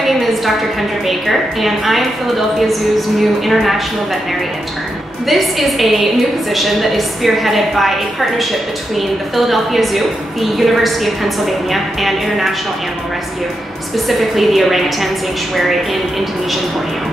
my name is Dr. Kendra Baker, and I am Philadelphia Zoo's new International Veterinary Intern. This is a new position that is spearheaded by a partnership between the Philadelphia Zoo, the University of Pennsylvania, and International Animal Rescue, specifically the Orangutan Sanctuary in Indonesian Borneo.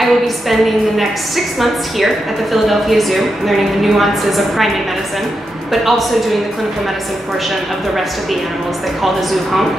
I will be spending the next six months here at the Philadelphia Zoo, learning the nuances of primate medicine, but also doing the clinical medicine portion of the rest of the animals that call the zoo home.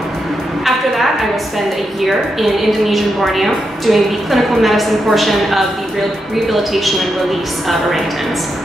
After I will spend a year in Indonesian Borneo doing the clinical medicine portion of the rehabilitation and release of orangutans.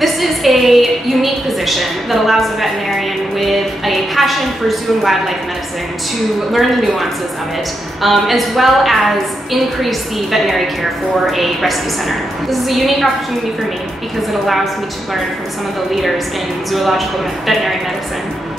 This is a unique position that allows a veterinarian with a passion for zoo and wildlife medicine to learn the nuances of it, um, as well as increase the veterinary care for a rescue center. This is a unique opportunity for me because it allows me to learn from some of the leaders in zoological veterinary medicine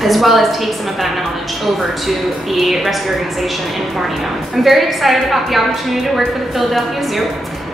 as well as take some of that knowledge over to the rescue organization in Borneo. I'm very excited about the opportunity to work for the Philadelphia Zoo.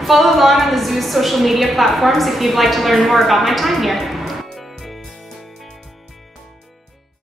Follow along on the zoo's social media platforms if you'd like to learn more about my time here.